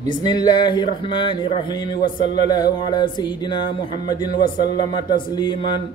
بسم الله الرحمن الرحيم وصلى الله على سيدنا محمد وسلم تسليما.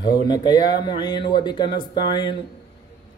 هونك يا معين وبك نستعين.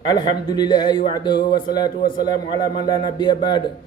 الحمد لله وحده والصلاة والسلام على من لا نبي بعد.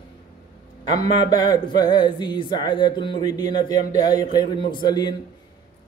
أما بعد فهذه سعادة المريدين في أمداء خير المرسلين.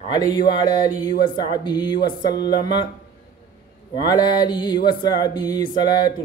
عليه وعلى آله وصحبه وسلم. وعلى آله وصحبه صلاة.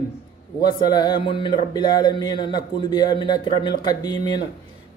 وسلام من رب العالمين نكون بها من أكرم القديمين.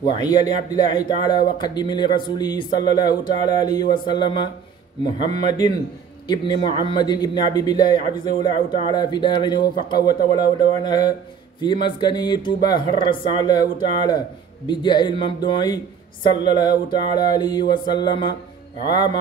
وهي لعبد الله تعالى وقدم لرسوله صلى الله تعالى عليه وسلم محمد ابن محمد ابن عبد الله حفظه الله تعالى في دارنا وفقه وتولى ودوانها في مسكنه توبى حرص الله تعالى بجاه الممدوع صلى الله تعالى عليه وسلم عام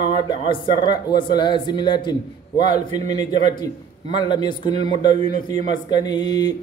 عشر وثلاثمائة وألف من هجرة. من لم يسكن المدون في مسكنه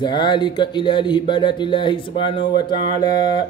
ذلك إلى لهبالة الله سبحانه وتعالى.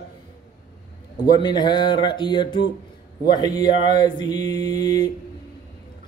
ومنها رأية وحي عازه.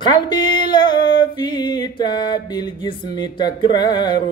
قلبي لا في تاب الجسم تكرار.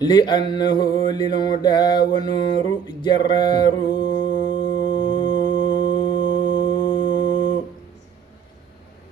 لأنه للهدى ونور جرار.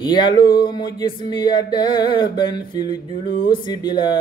يلوم جسمي دابا في الجلوس بلا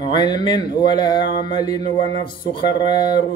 علم ولا عمل ونفس خرار.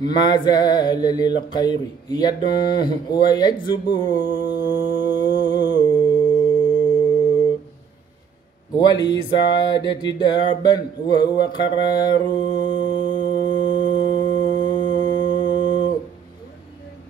ما زال للخير يدعوه ويجذبه ولسعادة دابا وهو قرار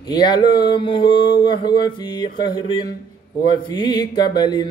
يلومه وهو في قهر وفي كبل.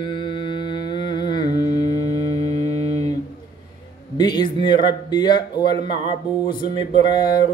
بإذن ربي والمعبوس مبرار.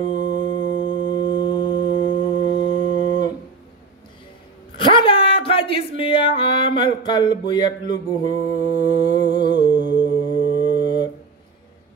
خلق جسمي عام القلب يطلبه.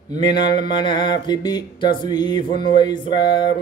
من المناقب تسويف وإسرار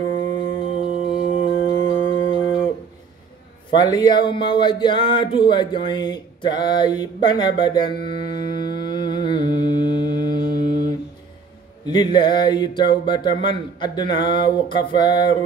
فاليوم وجعت وجعي تائبا أبدا لله توبة من أدناه قفار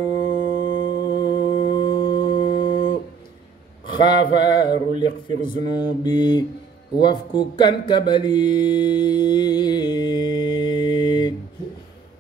خافار ليغفر ذنوبي وافك كان كبلي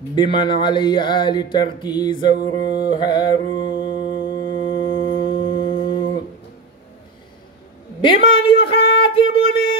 بمن علي آل تركي زور هارون بمن يخاطبني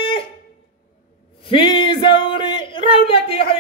في زور رودته.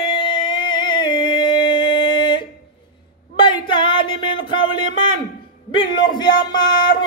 بيتان من قول من؟ باللغف أمار.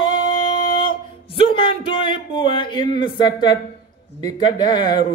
زمن تحب وإن ستت بك دار.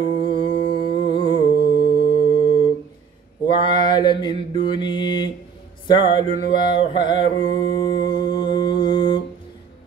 وعالم دوني سعل وأوحار.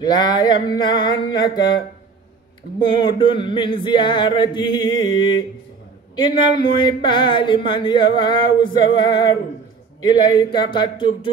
لا يمنعنك بود من زيارته إن المحب لمن يواه زوار إليك قد تبت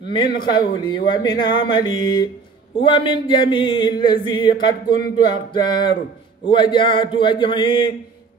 من قولي ومن عملي ومن جميع الذي قد كنت أختار وجعت وجهي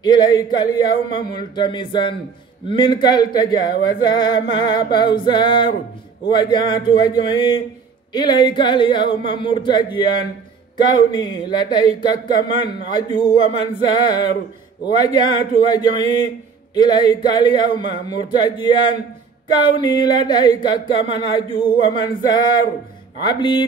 إليك اليوم ملتمسا منك التجاوز ما بوزار وجعت وجهي إليك اليوم مرتجيا كوني لديك كمن عجو ومن زار وجعت وجهي إليك اليوم مرتجيا كوني لديك كمن عجو ومن زار عبلي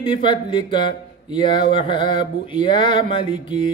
بفضلك يا وهاب يا ملكي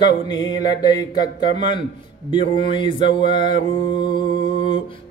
كوني لديك كمن بروي زوار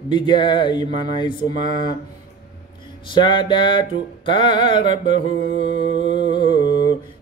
بجاي من عيسما شادات قاربه.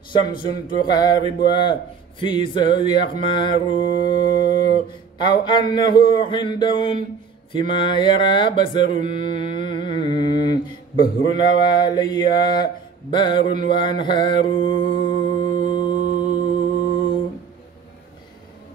شمس تقاربها في سوي أخمار أو أنه عندهم فيما يرى بصر بهر وعليا بار وأنهار.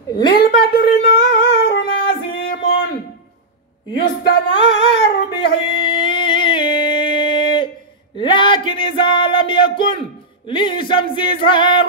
للبدر نار عظيم يستنار به. لكن إذا لم يكن لي شمس إزهار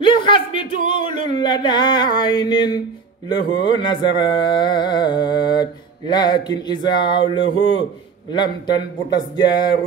للخصب طول لدى عين له نزرات لكن إذا عوله لم تنبت أشجار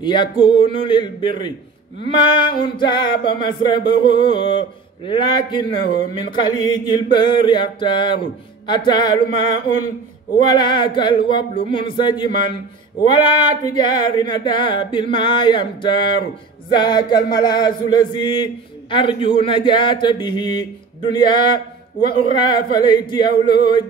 يكون للبر ماء تاب مسربه. لكنه من خليج البر يختار. أتال ماء ولا كالوبل منسجما ولا تجار ندى بالماء يمتار. ذاك الملاس الذي أرجو نجاة به. دنيا وأخرى فليت أولو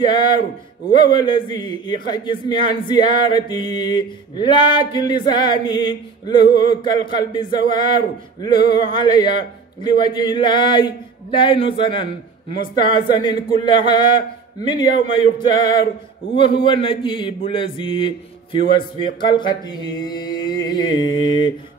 جار وهو الذي يخج اسمي عن زيارته لكن لساني له كالقلب زوار. له علي لوجه الله. دين سنا مستعسن كلها. من يوم يختار وهو نجيب الذي في وصف قلقته.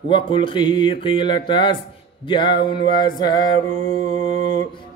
وقلقه قيل تاس جاء واسار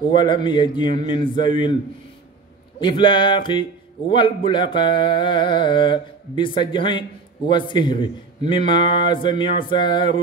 ولم يجي من ذوي الإفلاق والبلقاء. بسجه وسهر مما سمع سار.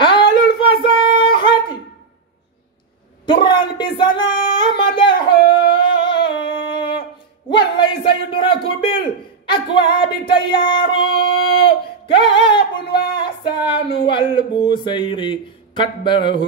آل الفصاحة! تران بسنا مدح وليس يدرك بالأكواب تيار. كاب وأحسان والبوسير قد بره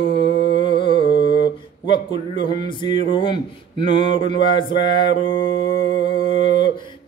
وكلهم سيرهم نور وأسرار.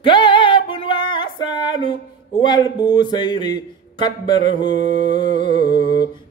كاب وأحسان والبوسير قد بره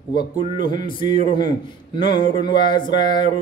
وكلهم سيره نور وأسرار.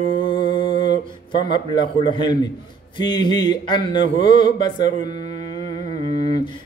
فمبلغ الحلم فيه أنه بصر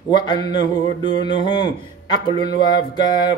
وأنه دونه عقل وأفكار.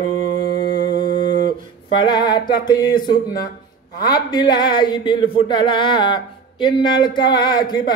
فلا تقيس ابن عبد الله بالفضلاء إن الكواكب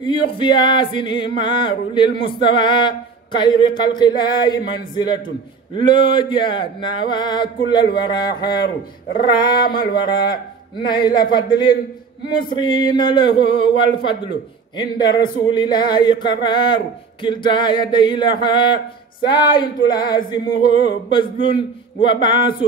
يخفي سنيمار للمستوى. خير خلق الله منزلة. لو جادنا وكل الورى حار رام الورى نيل فضل. مسرين له والفضل. عند رسول الله قرار. كلتا يدي لها. ساي تلازمه بذل وبعث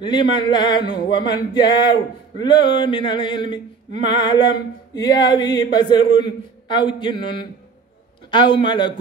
لمن لأن ومن جار. لو من العلم ما لم ياوي بصر أو جن. أو ملك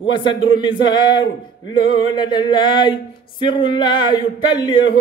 وصدر مزهار لو لدى الله سر لا يتليه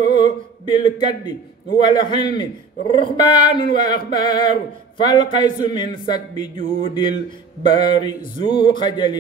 بالكد والحلم. رهبان وأخبار. فالقيس من سكب جود البار ذو خجل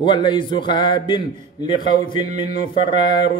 وليس خاب لخوف منه فرار.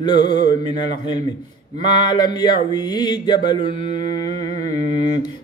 له من الحلم. ما لم يعوي جبل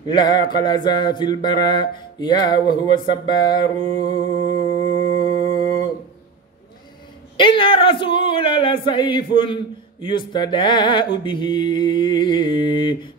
لا قلزا في البراء يا وهو صبار إن الرسول لسيف يستداء به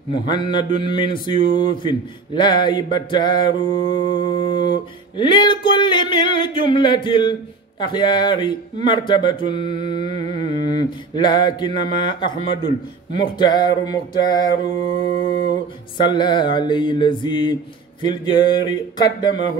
مهند من سيوف لا يبتار. للكل من جملة الأخيار مرتبة. لكنما أحمد المختار مختار. صلى عليه الذي في الجار قدمه.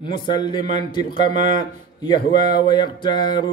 مسلما تبقى ما يهوى ويختار.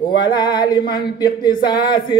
ولا لمن باختصاص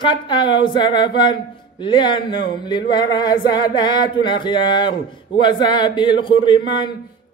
قد أو سرفا لأنهم للورى سادات الأخيار. وزابي الخر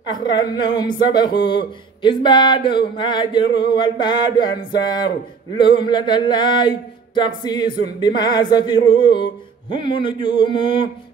أخرنهم سبخوا إذ بعدهم هاجروا والبعد أنصار لهم لدى الله تخصيص بما سفروا. هم نجوم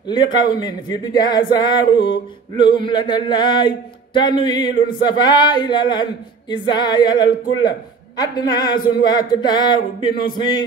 لقوم في دجا ساروا. لهم لدى الله تنويل سفائل لن إذا يلا الكل. أدناس وأكدار بنصر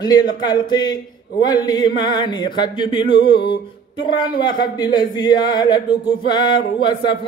للقلق والإيمان قد جبلوا. ترا وخفض الزيالة كفار وصف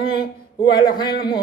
والحلم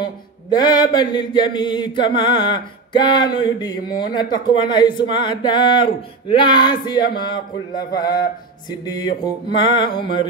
دابا للجميع كما كانوا يديمون تقوى حيثما دار لا سيما خلفاء صديق ما عمر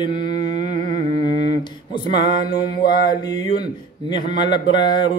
عثمان والي نعم الأبرار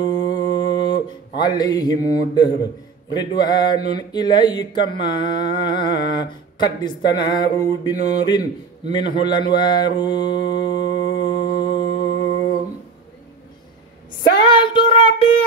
عليهم الدهر رضوان إليك ما قد استناروا بنور منه الأنوار. سألت ربي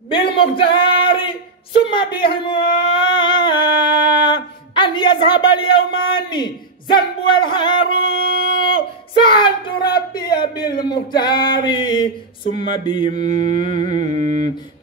بالمختار ثم بهما أن يذهب اليوم عني ذنب والحار. سألت ربي بالمختار ثم بهم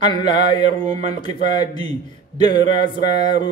أن لا يروا من قفادي دهر أسرار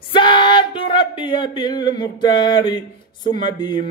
سألت ربي بالمختار ثم بهم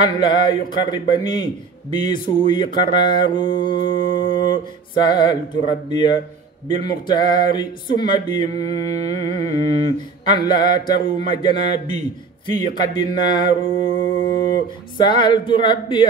أن لا يقربني بسوء قرار سألت ربي بالمختار ثم بهم أن لا تروم جنابي في قد النار سألت ربي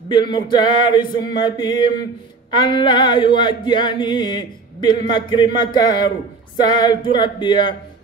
بالمختار ثم بهم أن لا يوجهني بالمكر مكار. سألت ربي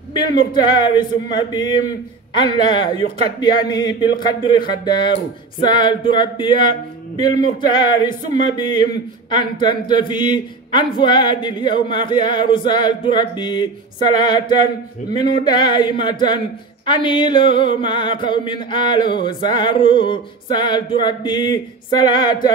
بالمختار ثم بهم أن لا يقدعني بالقدر خدار. سألت ربي بالمختار ثم بهم أن تنتفي عن فؤاد اليوم خيار. سألت ربي صلاة منه دائمة. أنيل مع قوم آلو ساروا سألت ربي صلاة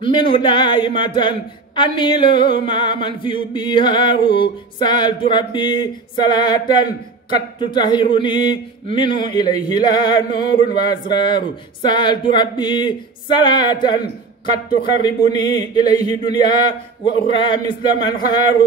منه دائمة. أنيل مع من في بيهار سألت ربي صلاة قد تطهرني منه إليه لا نور وأسرار سألت ربي صلاة قد تقربني إليه دنيا وأخرى مثل من حار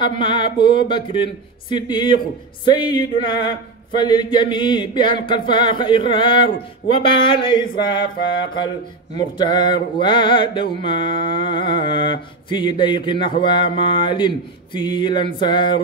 أما أبو بكر صديق سيدنا فللجميع بأن قد فاق إغرار وبان إسرا فاق المختار ودوما في ضيق نحو مال في الأنصار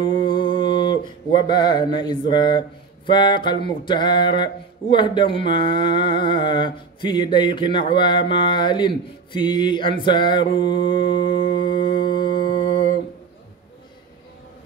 وبان إسرا فاق المختار وحدهما في ضيق نحو مال في أنصار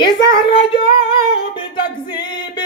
إذا رجعوا بتكذيب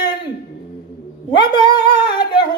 وبعده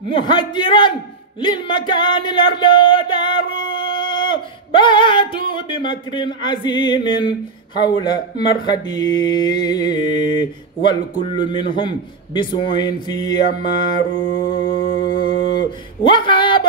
مهجرا للمكان الأرض دار. باتوا بمكر عظيم حول مرخدي والكل منهم بسوء في أمار. وخاب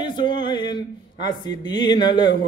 بسوء حسدين له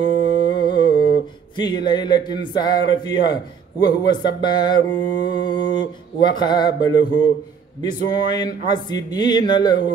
في ليلة سار فيها وهو سبار وخاب له بسوء عسدين له.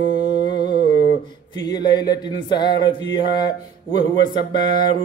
في ليلة سار فيها وهو سبار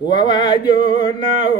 وواجهناه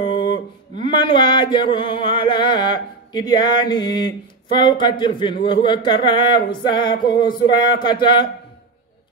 من واجر على إدياني فوق ترف وهو كرار ساق سراقة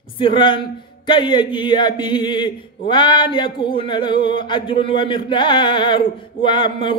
سرا كي يجيء به وأن يكون له أجر ومقدار وأمه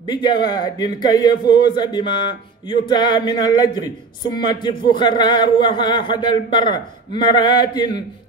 بجواد كي يفوز بما يطى من الأجر. ثم تف خرار وحاحد البر مرات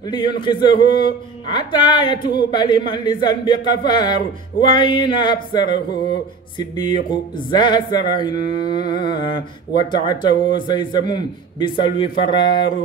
لينخزه حتى يتوب لمن لذنب قفار وعين أبصره صديق ذا سرع وتعته سيسم بسلو فرار.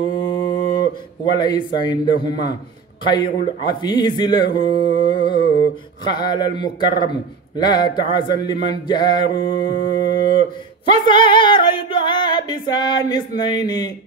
وليس عندهما خير العفيز له. قال المكرم لا تعزن لمن جار فصار يدعى بسان اثنين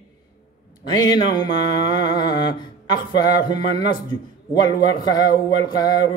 حينهما أخفاهما النسج. والورخاء والقار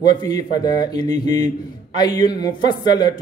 وفي فدائله أي مفصلة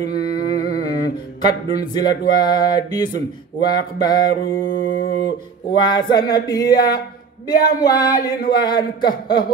قد نزلت واديس وأخبار وسنبيا بأموال وأنكهه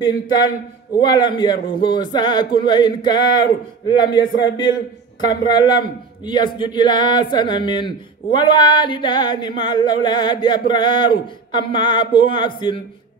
بنتا ولم يره ساك وإنكار لم يسرب الخمر لم يسجد إلى سنم والوالدان مع الأولاد أبرار أما أبو حفص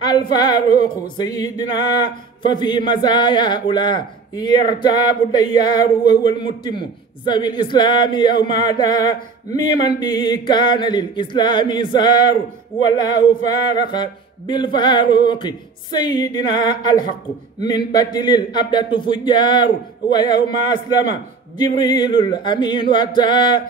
الفاروق سيدنا ففي مزايا أولى يرتاب الديار وهو المتم ذوي الإسلام يوم عدا ممن به كان للإسلام سار ولا فارق بالفاروق سيدنا الحق من بتل الأبدة فجار. ويوم أسلم جبريل الأمين أتى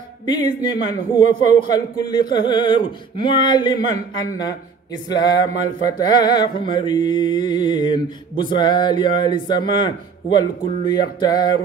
بإذن من هو فوق الكل قهر معلما أن إسلام الفتاح مرين بسرى لآل السماء والكل يختار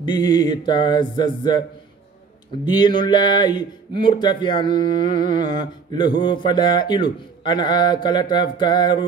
به تعزز. دين الله مرتفعا له فدائل أنا آكلت أفكار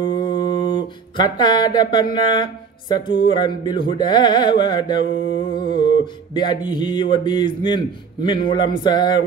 قد آدبنا ستورا بالهدى ودو بأديه وبإذن منه الأمسار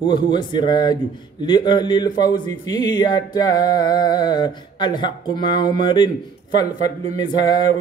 وهو سراج لأهل الفوز في أتى الحق مع عمر فالفضل مزهار.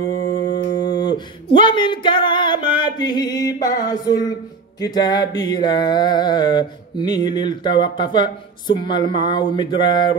ومن كراماته بعث الكتاب لا نيل التوقف ثم الماء مدرار.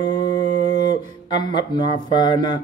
أما ابن عفان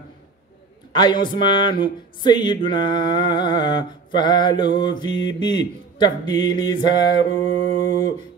أي عثمان سيدنا فالو في بي تفضيل زار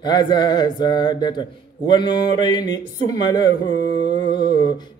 هذا سادة ونورين ثم له.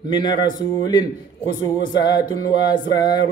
من رسول خصوصات وأسرار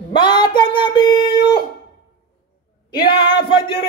بات النبي إلى فجر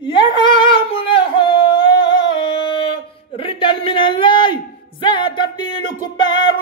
يرام له. ردا من الله زاد تبديل كبار.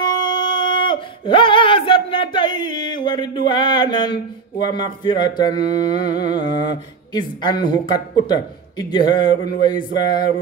هذا ابنتي وردوانا ومغفرة. إذ أنه قد أتى إجهار وإسرار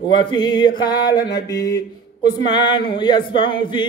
وفيه قال نبي عثمان يسمع في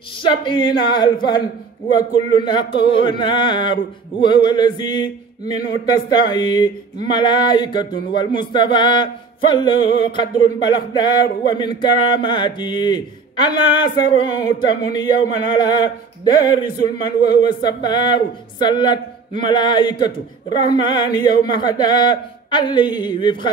سبعين ألفا وكل نقو نار. وهو الذي منه تستعي ملائكة والمصطفى. فله قدر بلغ دار ومن كراماته. أنا سروت من يوما على دار سلمان وهو السبار سلت ملائكة رحمن يوم غدا عليه وفق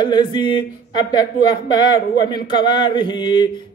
الذي أبدت أخبار ومن قواره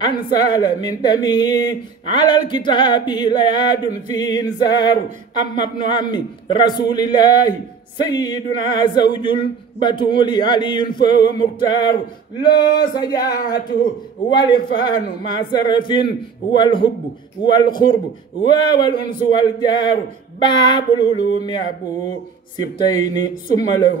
أنسال من دمه. على الكتاب لياد في إنزار أما ابن عمي رسول الله سيدنا زوج البتول علي فهو مختار. لا سجاعة والإخفان مع سرف والحب والقرب والأنس والجار. باب العلوم أبو سبتين ثم له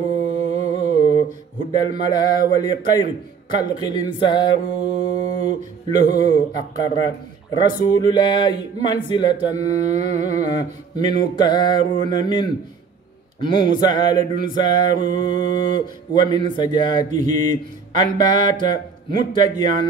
هدى الملا ولخير خلق الإنسان. له أقر رسول الله منزلة من كارون من موسى لدن سار ومن سجاته. أنبات متجعا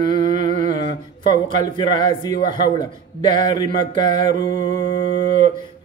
فوق الفراس وحول دار مكار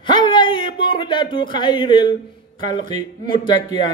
هل بردة خير الخلق متكئا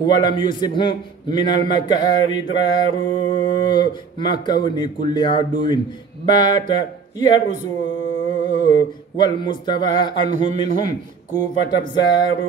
ولم يصبه من المكار درار. ما كون كل عدو بات يرسو والمصطفى عنه منهم كوفة أبصار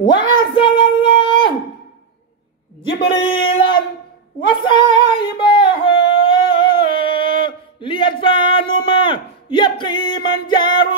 وأرسل الله جبريلا وصاحبه ليدفع ما يبقي من جار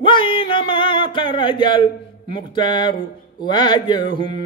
وإنما خرج المختار واجههم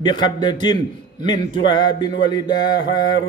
بقبضة من تراب ولداهار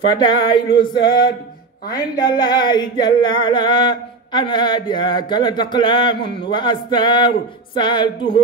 فدائل ساد عند الله جل على أنا هاديك لتقلام وأستار. سألته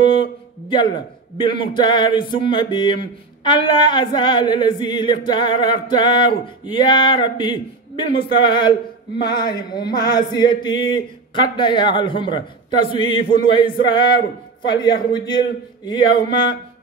جل بالمختار ثم بهم ألا أزال الذي اختار أختار؟ يا ربي بالمستوى الماهم معصيتي قد ضيع الحمر. تسويف وإسرار فليخرج اليوم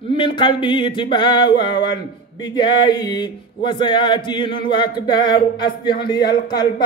من قلبه تباوا بجاي وسياتين وأقدار. استع لي القلب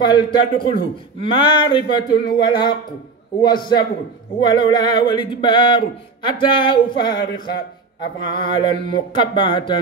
فلتدخله. معرفة والحق والصبر ولولا والإجبار. أتى أفارق أفعالا مقبعة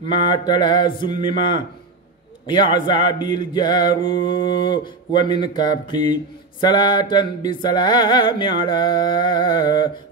مع تلازم ما يعزى بالجار. ومن كبقي salaatan bi salaami ala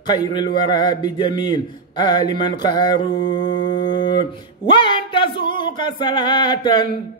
xayril wara bi jamil ali man xaaru wa anta suuqa salaatan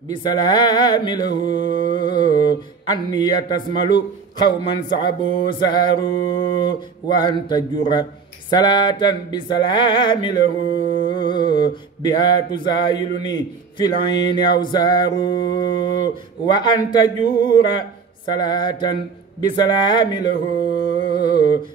bi salaami lahu anniya tasmalu xawman saabu saaru. Wa anta jura salaatan bi salaami lahu biha tuzaayiluni fil ayni aw saaru wa anta jura صلاة بسلام له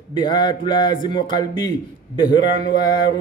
بها تلازم قلبي دهرا وار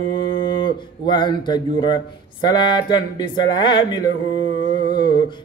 وأن تجور صلاة بسلام له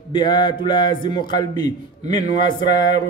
بها تلازم قلبي منه أسرار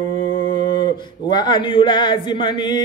وأن يلازمني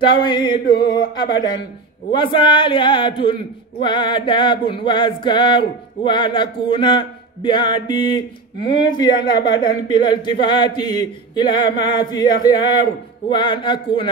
توحيد أبدا وصالحات وآداب وأذكار وأن أكون بعدي موفيا أبدا بلا التفات إلى ما في أخيار وأن أكون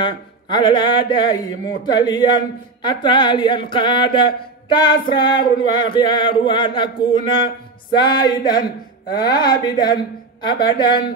على الأداء متليا أتاليا قاد تأسرار وأخيار وأن أكون سائدا عابدا أبدا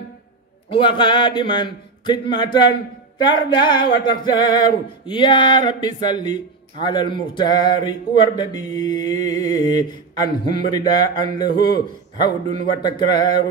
وخادما خدمة ترضى وتختار يا رب صل على المختار ورددي عنهم رداء له حود وتكرار.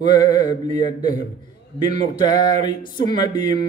وابلي الدهر بالمختار ثم بهم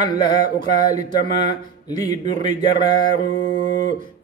أن لا أخالط ما لي در جرار.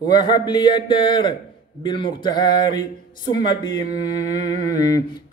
وهب لي الدهر بالمختار ثم بهم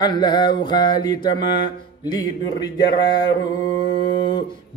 أن لا أخالط ما لي در جرار.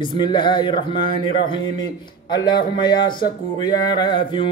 بسم الله الرحمن الرحيم. اللهم يا شكور يا رافع.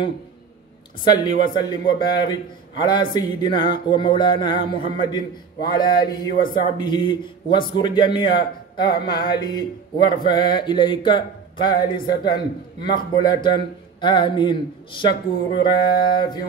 صل وسلم وبارك على سيدنا ومولانا محمد وعلى آله وصحبه واذكر جميع أعمالي وارفع إليك خالصة مقبولة. آمين شكور رافع.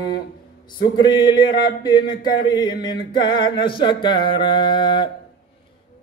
سكري لرب كريم كان شكرا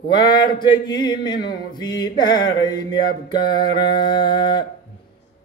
وارتجي منه في دارين أبكارا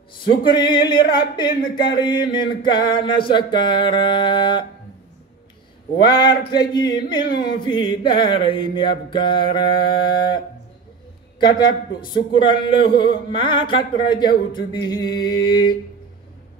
سكري لرب كريم كان شكارا وارتجي منه في دارين أبكارا كتبت سكرا له ما قد رجوت به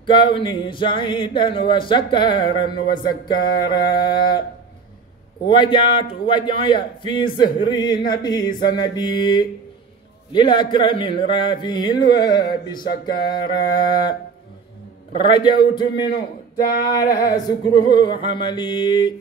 كوني شهيدا وشكارا وسكارا وجعت وجعي في سهري نبي سندي. للأكرم الرافه الواب شكارا. رجوت منه تعالى سكره حملي.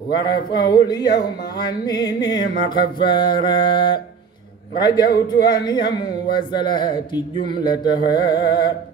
ورفعه اليوم عني نعم خفارا. رجوت أن يمو وصلاتي جملتها.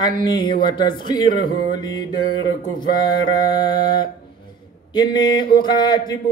أني وتسخيره لي دار كفارا. إني أخاطب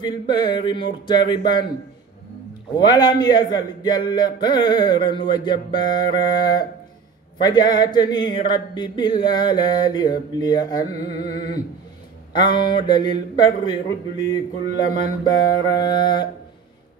في البر مغتربا ولم يزل جل قارا وجبارا. فجاتني ربي بالآلال أبلي أن أعود للبر رد لي كل من بارا.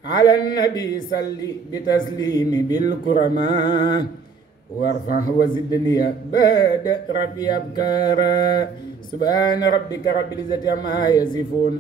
على النبي صلي بتسليم بالكرماء وارفع وزدني بعد ربي أبكارا. subhaana rabbika rabbil izzati ammaa yasifuun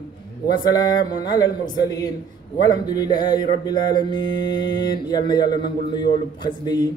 wa salaamun alal mursaliin walhamdulillaahi rabbil aalamiin yal na yàlla nangul nu yoolu xasida yi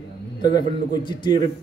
te defal nu ko ci téereb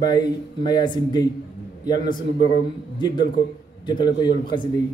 Baay Mayaasin Géy yal na sunu boroom jéggal ko jotale ko yoolu xasida yi